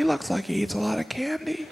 he looks like he eats a lot of candy.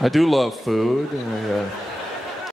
I do love food. I,